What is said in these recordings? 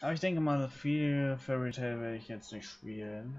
Aber ich denke mal, viel Fairy Tail werde ich jetzt nicht spielen.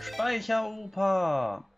Speicheroper!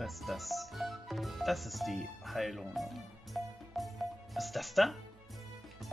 Was ist das? Das ist die Heilung. Was ist das da?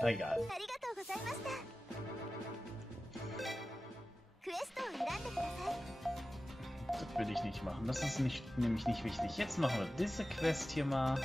Egal. Das will ich nicht machen. Das ist nicht, nämlich nicht wichtig. Jetzt machen wir diese Quest hier mal.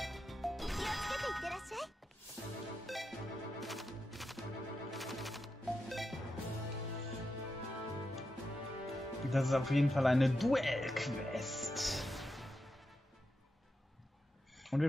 Das ist auf jeden Fall eine Duell-Quest.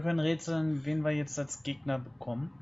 Können rätseln, wen wir jetzt als Gegner bekommen.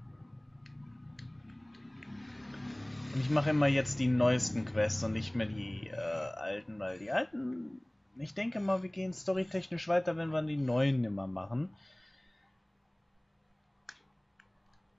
Und ich mache immer jetzt die neuesten Quests und nicht mehr die äh, alten, weil die alten, ich denke mal, wir gehen storytechnisch weiter, wenn wir die neuen immer machen.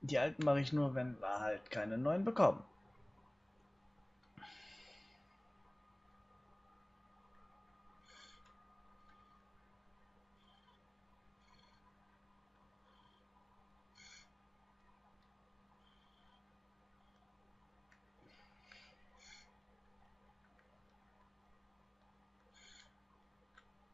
Die alten mache ich nur, wenn wir halt keine neuen bekommen.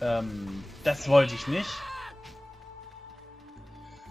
Ähm, das wollte ich nicht.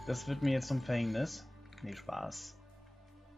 Das wird mir jetzt zum Verhängnis. Nee, Spaß.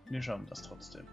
Wir schauen das trotzdem.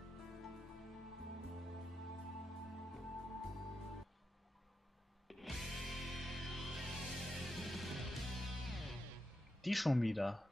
Die schon wieder.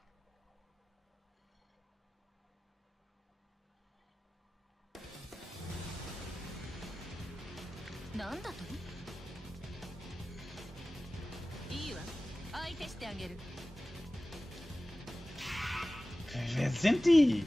Wer sind die?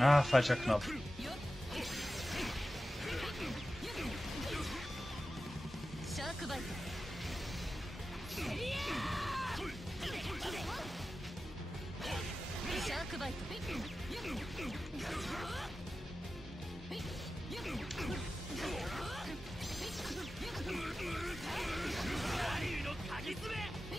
Ah, falscher Knopf.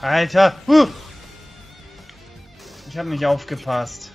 Alter. Uh. Ich habe nicht aufgepasst.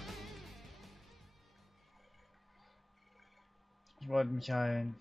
Ich wollte mich heilen.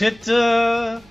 Shit. Äh.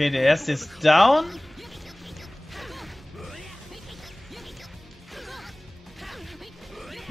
Okay, der erste ist down.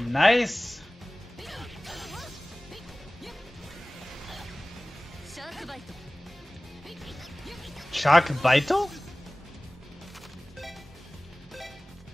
Nice. Shark Biter?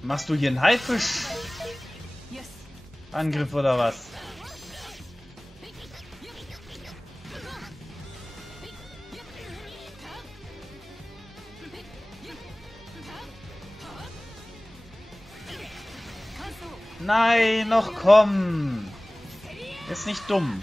Machst du hier einen Haifisch? Angriff oder was? Nein, noch komm. Ist nicht dumm.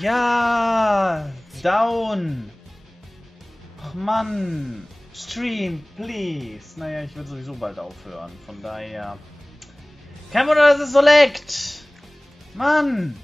Ja, down. Ach Mann. Stream, please. Naja, ich will sowieso bald aufhören. Von daher. Kein Wunder, dass es so leckt. Mann!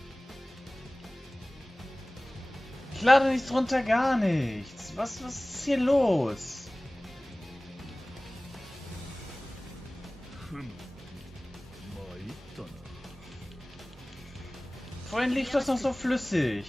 Ich lade nichts runter, gar nichts. Was, was ist hier los? Vorhin lief das noch so flüssig.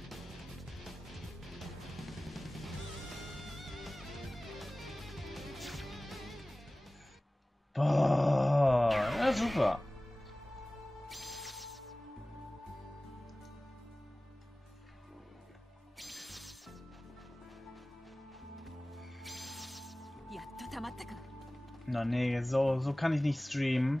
So, so kann ich nicht streamen.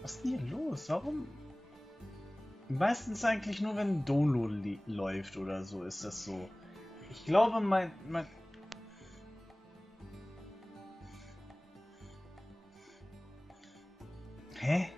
Was ist denn hier los? Warum? Meistens eigentlich nur, wenn Download läuft oder so, ist das so. Ich glaube, mein... mein Hä?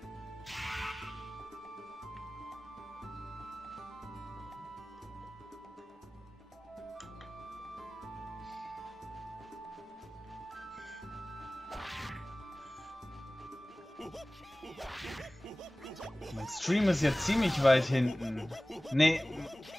Mein Stream ist jetzt ziemlich weit hinten. Nee,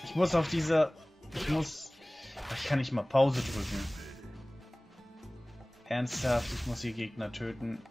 ich muss auf diese... Ich muss... Ich kann nicht mal Pause drücken. Ernsthaft, ich muss die Gegner töten.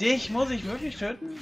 Dich muss ich wirklich töten?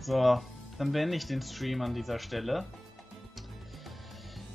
So, dann beende ich den Stream an dieser Stelle.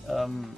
Ähm,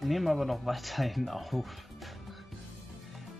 nehme aber noch weiterhin auf.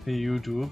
Für YouTube.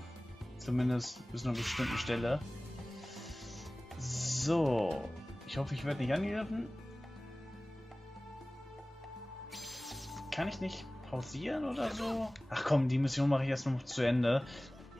Zumindest bis zu einer bestimmten Stelle. So. Ich hoffe, ich werde nicht angegriffen. Kann ich nicht pausieren oder so? Ach komm, die Mission mache ich erst noch zu Ende.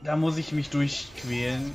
Da muss ich mich durchquälen.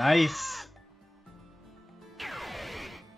Nice.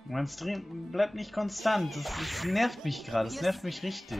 Mein Stream bleibt nicht konstant. Das, das nervt mich gerade. Das nervt mich richtig.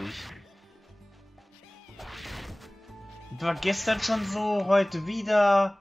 War gestern schon so, heute wieder.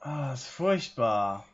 Ah, ist furchtbar.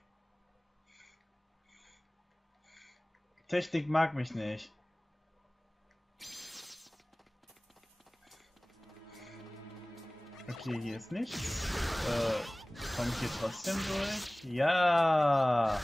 Technik mag mich nicht. Okay, hier ist nichts. Äh, komme ich hier trotzdem durch? Ja!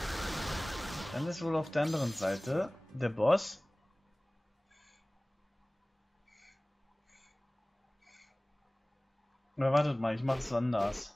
Dann ist wohl auf der anderen Seite der Boss. Aber wartet mal, ich mache es anders.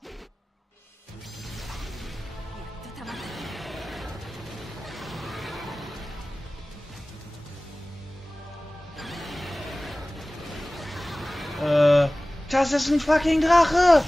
Das ist ein fucking Drache!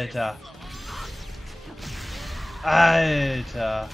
Alter. Alter.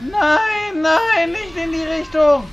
Nein, nein, nicht in die Richtung.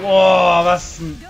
Boah, was ein...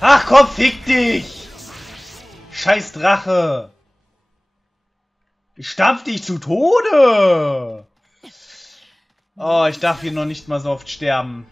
Ach komm, fick dich! Scheiß Drache! Ich stampf dich zu Tode! Oh, ich darf hier noch nicht mal so oft sterben.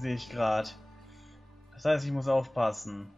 Sehe ich gerade. Das heißt, ich muss aufpassen.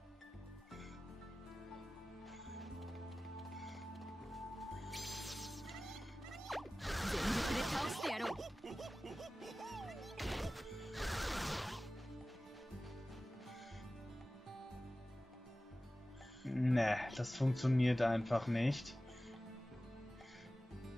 Ne, das funktioniert einfach nicht.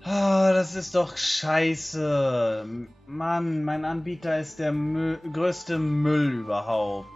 Ah, das ist doch scheiße. Mann, mein Anbieter ist der Müll, größte Müll überhaupt.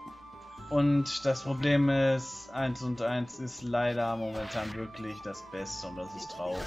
Und das Problem ist, 1 und 1 ist leider momentan wirklich das Beste und das ist traurig.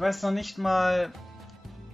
Ich weiß noch nicht mal,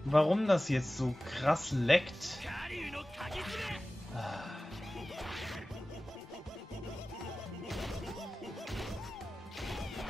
warum das jetzt so krass leckt.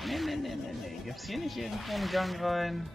Nee, nee, nee, nee, nee. Gibt's hier nicht irgendwo einen Gang rein?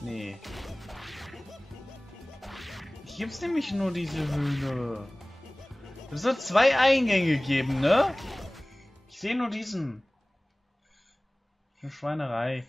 Nee. Hier gibt's nämlich nur diese Höhle. Es wird zwei Eingänge geben, ne? Ich sehe nur diesen. Eine Schweinerei.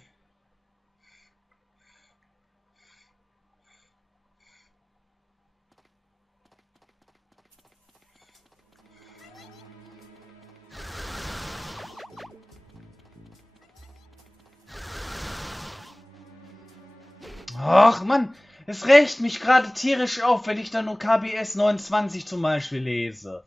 Ach Mann, es rächt mich gerade tierisch auf, wenn ich da nur KBS 29 zum Beispiel lese.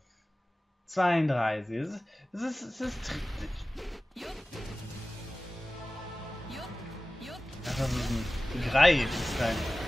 32. Es ist, es ist, es ist Greif, ist kein...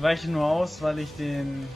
Ich weiche nur aus, weil ich den...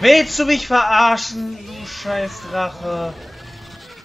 Willst du mich verarschen, du scheiß Drache?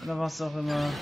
Oder was auch immer.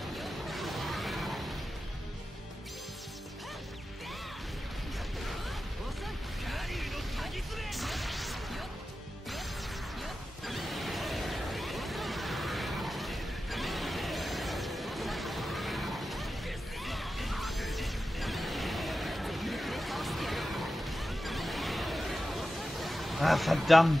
Verdammt.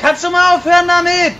Kannst du mal aufhören damit?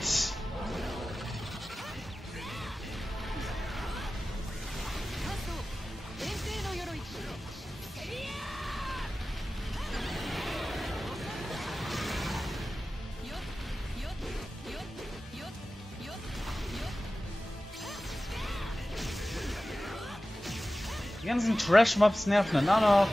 Die ganzen Trash-Mobs nerven dann auch noch.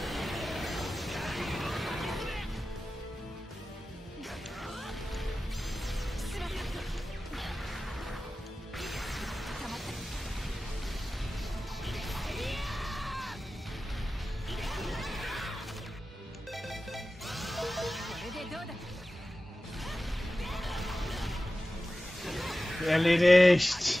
Erledigt.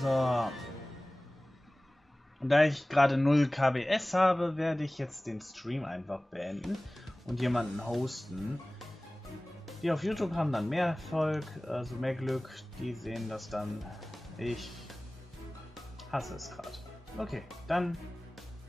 So. Und da ich gerade 0 KBS habe, werde ich jetzt den Stream einfach beenden und jemanden hosten. Die auf YouTube haben dann mehr Erfolg, also mehr Glück. Die sehen das dann. Ich hasse es gerade. Okay, dann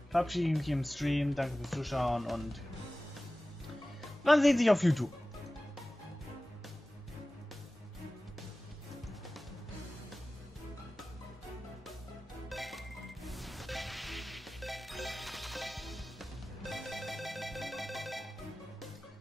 verabschiede ich mich im Stream. Danke fürs Zuschauen und man sieht sich auf YouTube.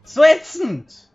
So ätzend!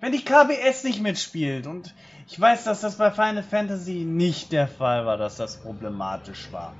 Wenn die KBS nicht mitspielt und ich weiß, dass das bei Final Fantasy nicht der Fall war, dass das problematisch war.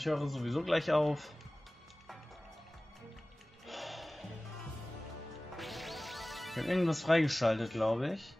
Ich höre sowieso gleich auf. Ich habe irgendwas freigeschaltet, glaube ich.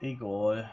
Egal.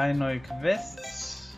drei neue Quests.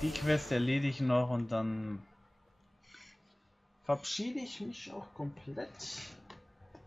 Die Quest erledige ich noch und dann verabschiede ich mich auch komplett.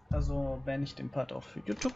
Also beende ich den Part auch für YouTube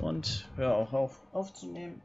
und höre auch auf aufzunehmen.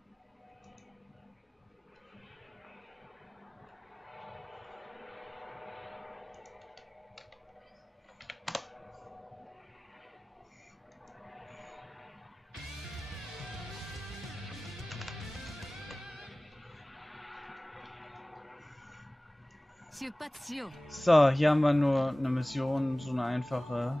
So, hier haben wir nur eine Mission, so eine einfache.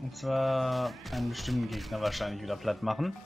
Und zwar einen bestimmten Gegner wahrscheinlich wieder platt machen.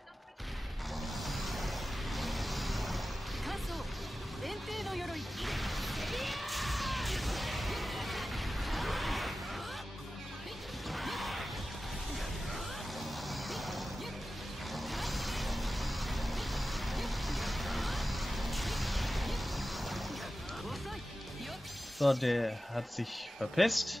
So, der hat sich verpisst.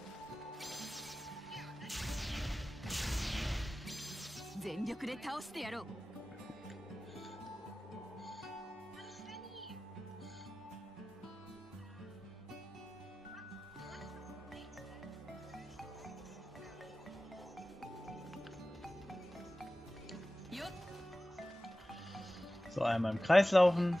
So, einmal im Kreis laufen.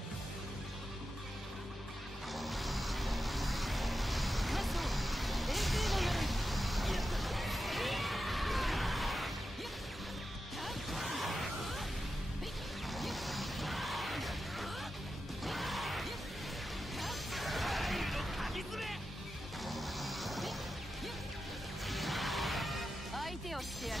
をしてやる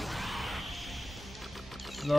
So.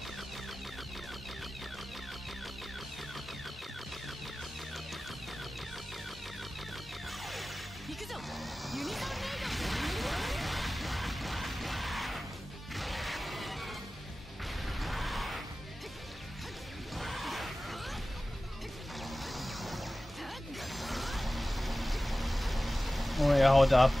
Oh, er haut ab.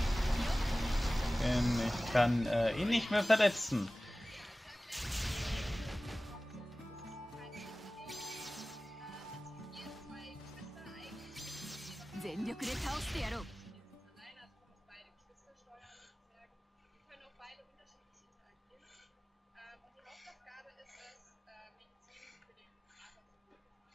Kann äh, ihn nicht mehr verletzen.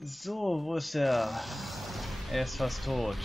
So, wo ist er? Er ist fast tot.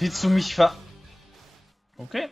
Willst du mich ver... Okay.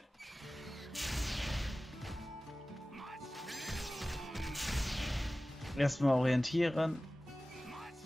Erstmal orientieren.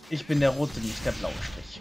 Ich bin der rote, nicht der blaue Strich.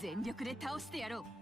So.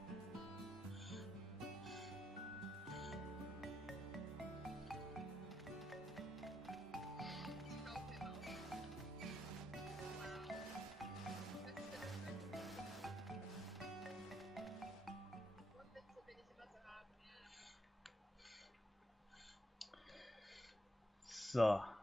Äh.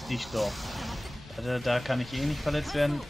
Fick dich doch. Also, da kann ich eh nicht verletzt werden.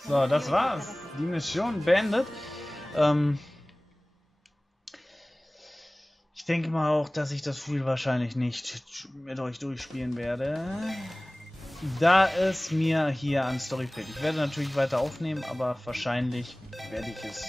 So, das war's. Die Mission beendet. Ähm ich denke mal auch, dass ich das Spiel wahrscheinlich nicht mit euch durchspielen werde. Da es mir hier an Story fehlt. Ich werde natürlich weiter aufnehmen, aber wahrscheinlich werde ich es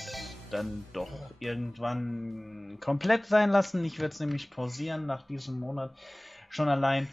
dann doch irgendwann komplett sein lassen. Ich werde es nämlich pausieren nach diesem Monat schon allein,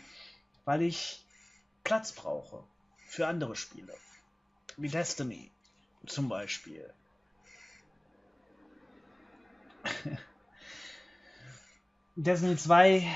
weil ich Platz brauche für andere Spiele wie Destiny zum Beispiel. Destiny 2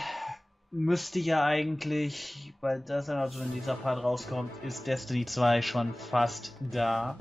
müsste ja eigentlich, weil das dann also in dieser Part rauskommt, ist Destiny 2 schon fast da.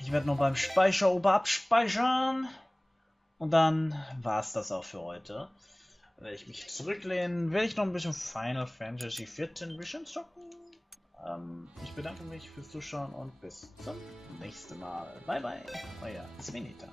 Ich werde noch beim Speicherober abspeichern. Und dann war es das auch für heute. Werde ich mich zurücklehnen, werde ich noch ein bisschen Final Fantasy 14 bisschen zocken. Ähm, ich bedanke mich fürs Zuschauen und bis zum nächsten Mal. Bye bye, euer Svenita.